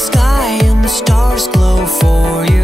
sky and the stars glow for you.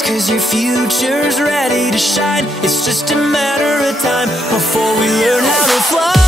eyes cause your future's ready to shine. It's just a matter of time before we learn how to fly.